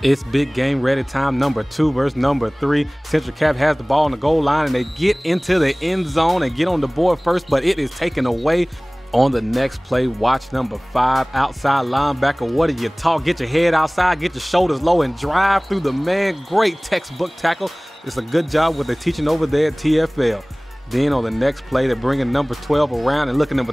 It's big game ready time number two versus number three. Central Cap has the ball on the goal line and they get into the end zone and get on the board first, but it is taken away on the next play. Watch number five, outside linebacker. What do you talk? Get your head outside, get your shoulders low, and drive through the man. Great textbook tackle. It's a good job what they're teaching over there at TFL. Then on the next play, they're bringing number 12 around and look at number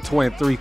23.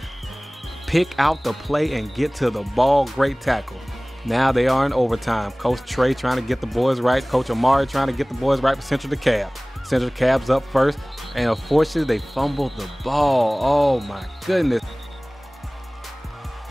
Pick out the play and get to the ball. Great tackle. Now they are in overtime. Coach Trey trying to get the boys right. Coach Amari trying to get the boys right for Central DeKalb. Central DeKalb's up first, and unfortunately they fumbled the ball. Oh my goodness.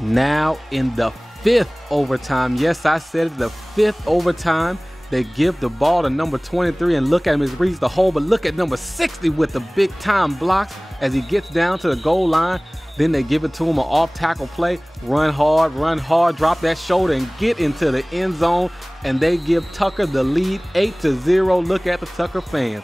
Now in the fifth overtime, yes, I said the fifth overtime, they give the ball to number 23 and look at him as reaches the hole, but look at number 60 with the big time blocks as he gets down to the goal line. Then they give it to him an off tackle play, run hard, run hard, drop that shoulder and get into the end zone. And they give Tucker the lead 8 to 0. Look at the Tucker fans.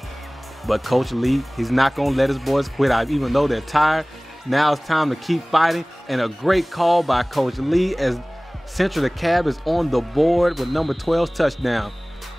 But Coach Lee, he's not going to let his boys quit even though they're tired. Now it's time to keep fighting. And a great call by Coach Lee as Central Cab is on the board with number 12's touchdown.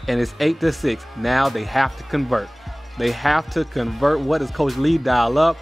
And it's 8 to 6. Now they have to convert. They have to convert. What does Coach Lee dial up?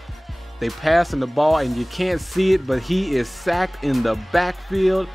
They passing the ball and you can't see it, but he is sacked in the backfield.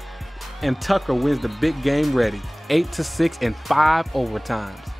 And Tucker wins the big game ready. Eight to six and five overtimes.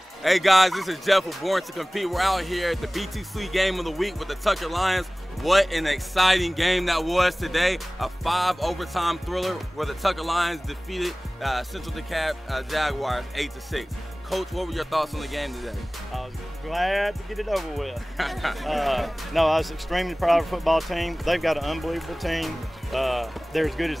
Hey guys, this is Jeff with Born to Compete. We're out here at the BTC Game of the Week with the Tucker Lions. What an exciting game that was today. A five overtime thriller where the Tucker Lions defeated uh, Central DeKalb uh, Jaguars 8 to 6. Coach, what were your thoughts on the game today? I was glad to get it over with. uh, no, I was extremely proud of the football team. They've got an unbelievable team. Uh, they're as good as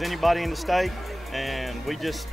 anybody in the state, and we just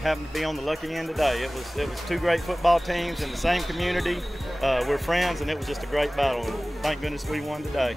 happened to be on the lucky end today. It was it was two great football teams in the same community. Uh, we're friends, and it was just a great battle. And thank goodness we won today.